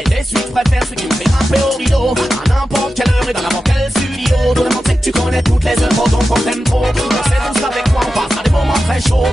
Et les suites préfèrent ce qui me fait grimper au rideau. À n'importe quelle heure et dans n'importe quel studio. Tout le monde que tu connais toutes les œuvres, donc on t'aime trop. On sait tous avec moi, on passe à des moments très chauds.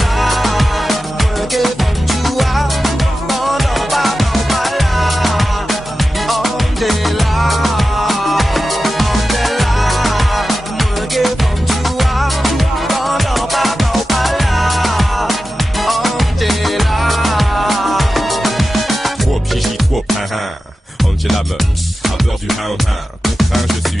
Hein hein. Angela me a peur du hein hein. Contraint, je suis,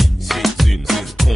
suis une con.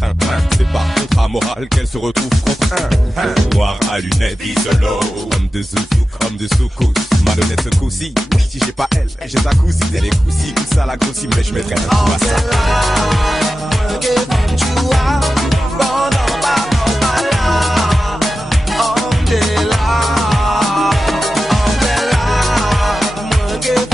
Contraint, c'est pas contrat moral qu'elle se retrouve contre un. hein. Noir à lunettes, solo. Comme de zouzou, comme de soukous. Malhonnête coussi. Si j'ai pas elle, j'ai ta cousine. Elle est coussi, tout ça la grossie, mais je mettrai un coup à ça.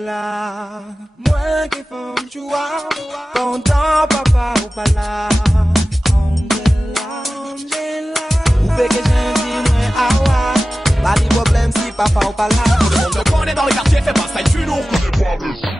Angela, work it from you out. Content, papa, ou pas là. Angela, Angela, ou fait que j'aime dire, moi, ah, ouais. Pas de problème si papa ou pas là. Monde le connaît dans le quartier, fais pas ça, tu nous.